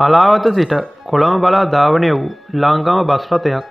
හලාවත සිට කොළඹ බලා ධාවනය වූ ලාංගම බස්රථයක්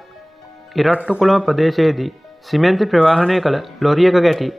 ඉරට්ටු කොළඹ ප්‍රදේශයේදී සිමෙන්ති ප්‍රවාහනය කළ ලොරියක ගැටි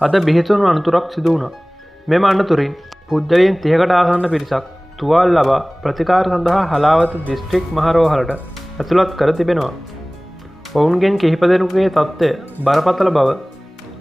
අද බිහිතුුණු අනතුරක් සිදුවුණ මෙම අන්නතුරින් පුද්ගලයෙන් තියකට ආසන්න පිරිසක් තුවල් ලබා ප්‍රතිකාර සඳහා හලාවත දිස්ත්‍රික් මහරෝහලට ඇතුළත් කර තිබෙනවා. ඔවුන්ගෙන් කිහිප දෙනුගේ තත්ත්වය බරපතල බව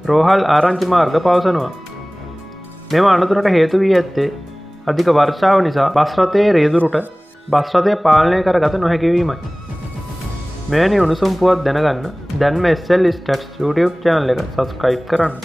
රෝහල් ආරංචි මාර්ග පවසනවා. මෙම අනතුරට හේතු වී ඇත්තේ අධික වර්ෂාව නිසා බස්රතයේ රේදුරුට බස්රතය පාලනය කර ගත නොහැකිවීමයි. මෙනි උණුසුම් පුවත් දැනගන්න දැන්ම ස්ල් ස්ටට් YouTube චානල එක සස්ක්‍රයිබ් කරන්න.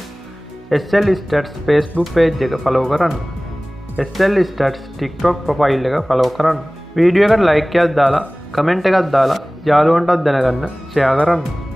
ස්ල් ස්ටට් ෆස්බුක් පේජ් එක ෆලෝ කරන්න. ස්ල් ස්ටට් ටික්ටොක් ප්‍රොෆයිල් එක ෆලෝ කරන්න. වීඩියෝ එකට ලයිකයක් දාලා කමෙන්ට් එකත් දාලා යාලුවන්ටත් දැනගන්න ෂයා කරන්න.